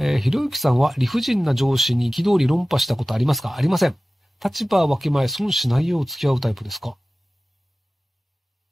えー、ひろゆきさんは理不尽な上司に憤り論破したことありますか？ありません。立場分け前損しないよう付き合うタイプですか？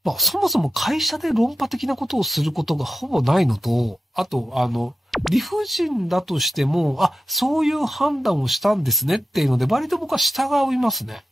まあ、そもそも会社で論破的なことをすることがほぼないのと、あと、あの、理不尽だとしても、あ、そういう判断をしたんですねっていうので、割と僕は従いますね。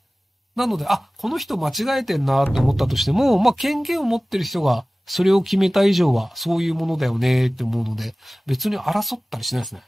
なので、あ、この人間違えてんなって思ったとしても、まあ、権限を持ってる人がそれを決めた以上はそういうものだよねって思うので、別に争ったりしないですね。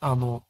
あの、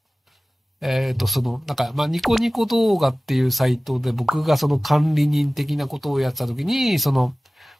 えっ、ー、と、その、なんか、まあ、ニコニコ動画っていうサイトで僕がその管理人的なことをやってた時に、その、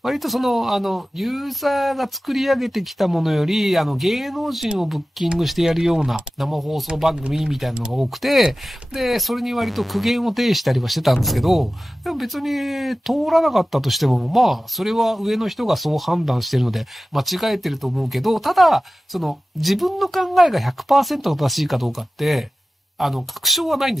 割とその、あの、ユーザーが作り上げてきたものより、あの、芸能人をブッキングしてやるような生放送番組みたいなのが多くて、で、それに割と苦言を呈したりはしてたんですけど、でも別に通らなかったとしても、まあ、それは上の人がそう判断してるので、間違えてると思うけど、ただ、その、自分の考えが100%正しいかどうかって、あの、確証はないんで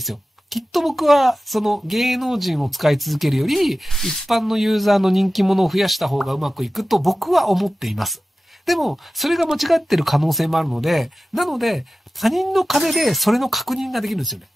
すよ。きっと僕は、その芸能人を使い続けるより、一般のユーザーの人気者を増やした方がうまくいくと僕は思っています。でも、それが間違ってる可能性もあるので、なので、他人の金でそれの確認ができるんですよね。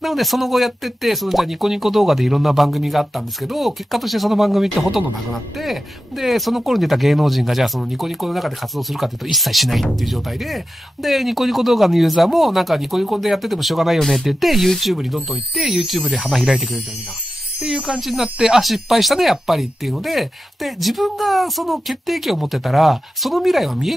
なので、その後やってて、そのじゃあニコニコ動画でいろんな番組があったんですけど、結果としてその番組ってほとんどなくなって、で、その頃に出た芸能人がじゃあそのニコニコの中で活動するかっていうと一切しないっていう状態で、で、ニコニコ動画のユーザーもなんかニコニコでやっててもしょうがないよねって言って、YouTube にどんどん行って、YouTube で花開いてくれるみたいな。っていう感じになって、あ、失敗したね、やっぱりっていうので、で、自分がその決定権を持ってたら、その未来は見え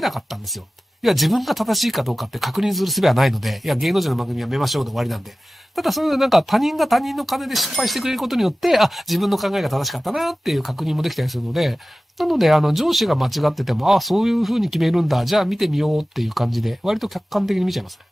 なかったんですよ。いや、自分が正しいかどうかって確認する術はないので、いや、芸能人の番組やめましょうで終わりなんで。ただそういうなんか他人が他人の金で失敗してくれることによって、あ、自分の考えが正しかったなっていう確認もできたりするので、なので、あの、上司が間違ってても、あ、そういう風に決めるんだ、じゃあ見てみようっていう感じで、割と客観的に見ちゃいますね。